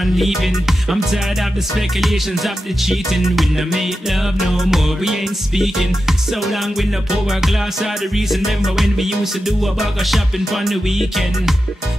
and leaving. I'm tired of the speculations of the cheating. We no make love no more, we ain't speaking. So long with no power glass are the reason. Remember when we used to do a burger shopping for the weekend?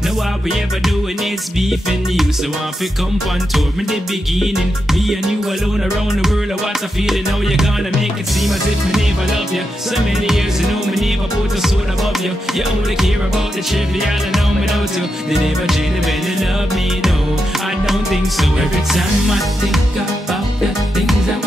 Now all we ever doing is beefing. You to want to come on tour in the beginning. Me and you alone around the world, what I feeling. Now you're gonna make it seem as if me never love you. So many years you know me never put a soul above you. You only care about the trivial and I'm without you. They never genuinely love me, no. I so. Every time I think about the things that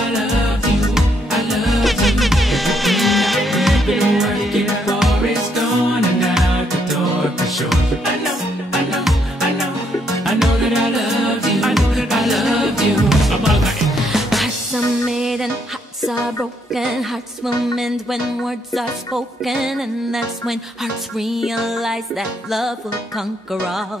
spoken. And that's when hearts realize that love will conquer all.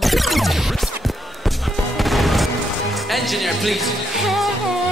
Engineer, please.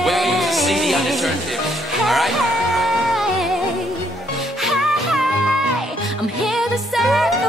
We're gonna use the CD on the turntable. Alright? Hey, I'm here to save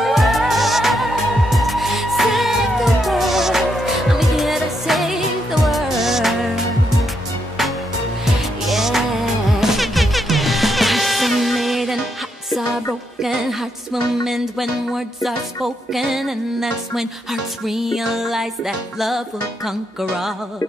Hearts will mend when words are spoken. And that's when hearts realize that love will conquer all.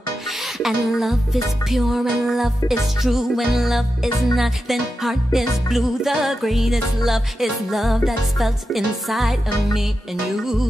And love is pure and love is true. When love is not, then heart is blue. The greatest love is love that's felt inside of me and you.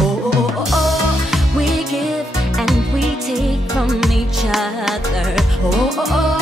Oh, oh, oh, oh. oh. we give and we take from each other. Oh, oh, oh,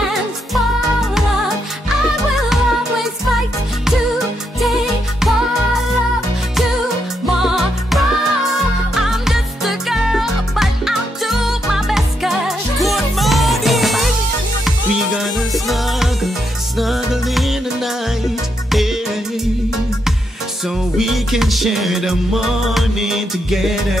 so we can share the morning together.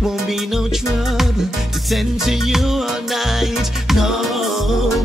Won't be no trouble to tend to you all night, no,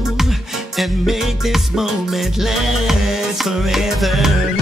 and make this moment last forever.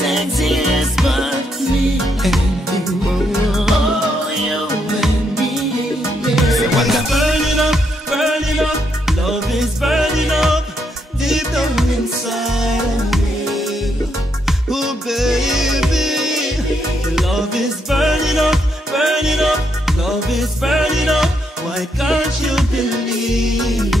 Baby. Your love is burning up, burning up. Love is burning up. Why can't you believe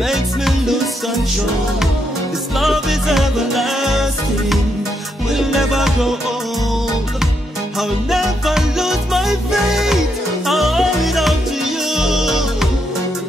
makes me lose control. This love is everlasting, will never grow old. I'll never lose my faith. I'll owe it all to you.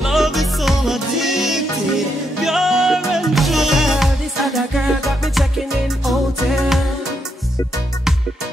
Love is so addicted, pure and true. This other girl got me checking in hotels.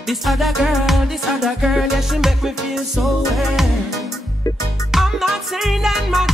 This other girl, this other girl, yeah, she make me feel so well. I'm not saying that my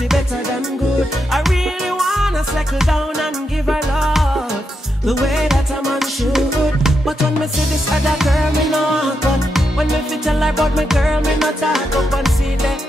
she better than good. I really wanna settle down and give her love the way that a man should. But when me see this other girl, me no want. When me fit tell her about my girl, me not talk up and see the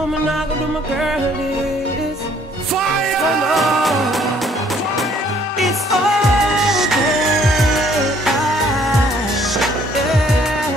woman, I go do my girl is Fire! Fire! It's okay. Yeah.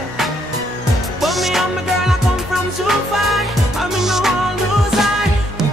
But me and my girl, I come from too far. I'm in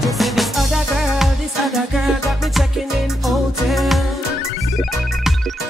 you see this other girl, this other girl got me checking in.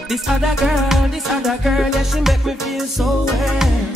This other girl, this other girl, yeah, she make me feel so well.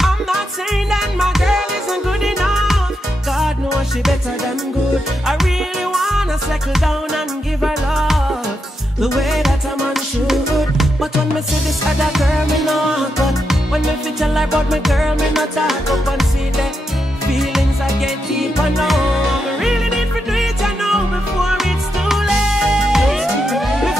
I'm not saying that my girl isn't good enough. God knows she better than good. I really wanna settle down and give her love the way that a man should. But when me see this other girl, me know but when me fit tell her about my girl, me not talk up and see that feelings I get deeper now.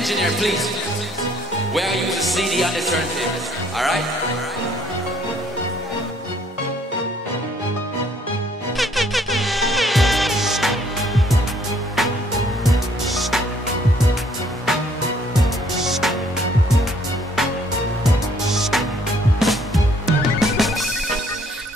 Engineer, please. Where are you the CD on the turntable? All right?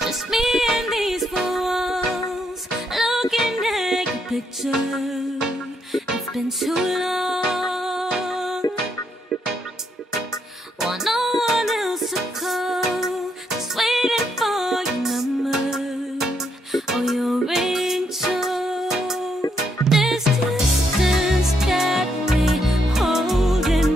Just me and these walls, looking at your picture. It's been too long.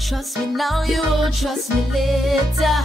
Don't trust me now, you won't trust me later.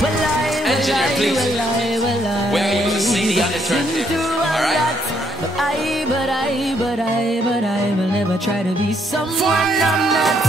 Well, I, well, Engineer, I, please. well, I, well, I, Where you on the been turntable? through a Alright? But I, but I, but I, but I will never try to be someone I'm not.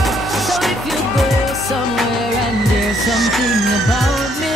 So if you go somewhere and there's something about me,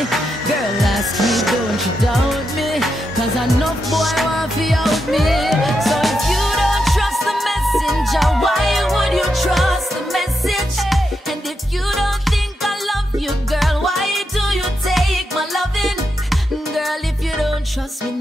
girl, ask me, don't you doubt me? Cause enough boy want to out me.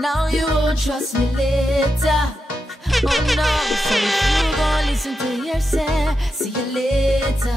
Now, you won't trust me later. Oh no, so if you gon' listen to yourself, see you later.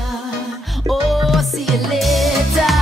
Oh, see you later.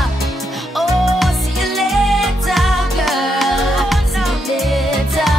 Oh, see you later, girl. See you later.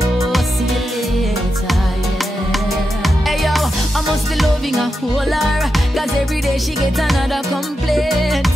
Oh, see you later, yeah. Hey yo, I must be loving a whole her, cause every day she get another complaint.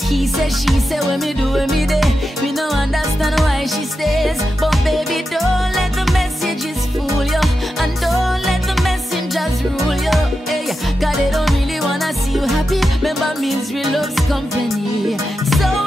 He said, she said, when me do, when me day, me no understand why she stays. But baby, don't let the messages fool you, and don't let the messengers rule you. Hey, God, they don't really wanna see you happy. Remember, misery loves company. So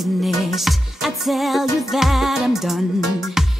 finished. I tell you that I'm done.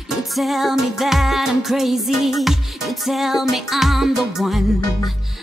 You tell me that I'm crazy. You tell me I'm the one.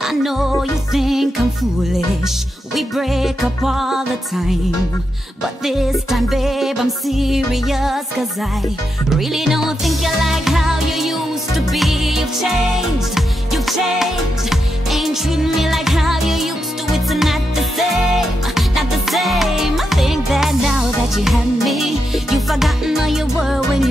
I know you think I'm foolish. We break up all the time. But this time, babe, I'm serious. Cause I really don't think you like how you used to be. You've changed, you've changed.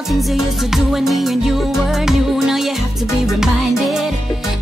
All things you used to do when me and you were new. Now you have to be reminded.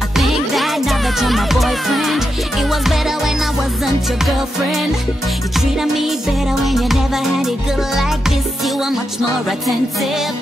I think that now that you're my boyfriend, it was better when I wasn't your girlfriend. You treated me better when you never had it good like this. You were much more attentive.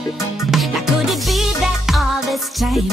Now could it be that all this time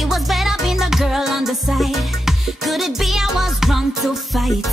it was better being the girl on the side? Could it be I was wrong to fight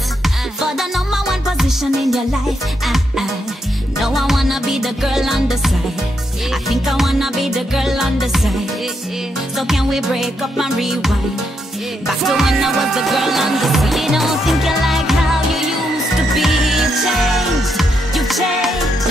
for the number one position in your life? I, I, no, I wanna be the girl on the side. I think I wanna be the girl on the side. So can we break up and rewind? Back to when I was the girl on the side. You don't think you like how you used to be. You changed, you changed.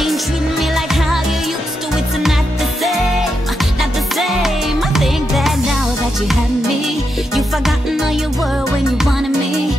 Ain't treating me like how you used to. It's not the same, not the same. I think that now that you have me, you've forgotten how you were when you wanted me.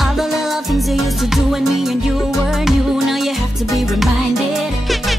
All the little things you used to do when me and you were new. Now you have to be reminded.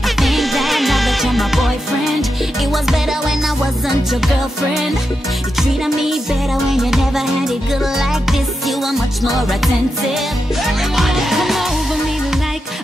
I think that now that you're my boyfriend, it was better when I wasn't your girlfriend. You treated me better when you never had it good like this. You were much more attentive. Everybody! Come over me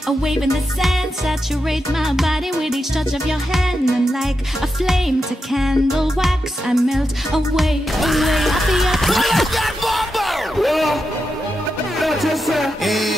a wave in the sand. Saturate my body with each touch of your hand. And like a flame to candle wax, I melt away, away. I feel Don't you say? yeah, yeah,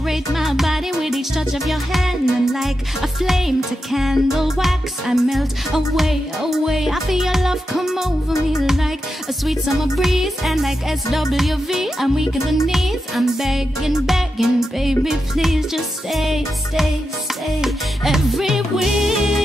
saturate my body with each touch of your hand, and like a flame to candle wax, I melt away, away. I feel your love come over me like a sweet summer breeze, and like SWV, I'm weak in the knees. I'm begging, begging, baby, please just stay, stay, stay. Every wish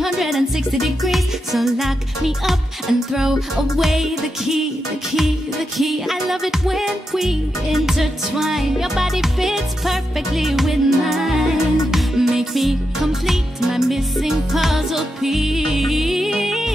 360 degrees. So lock me up and throw away the key, the key, the key. I love it when we intertwine. Your body fits perfectly with mine. Make me complete my missing puzzle piece.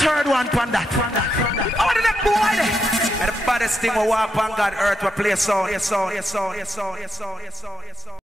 Third one from that. I want that boy. And the baddest thing we walk on God earth, we play sound, play sound, play sound, play sound, sound, sound, play sound.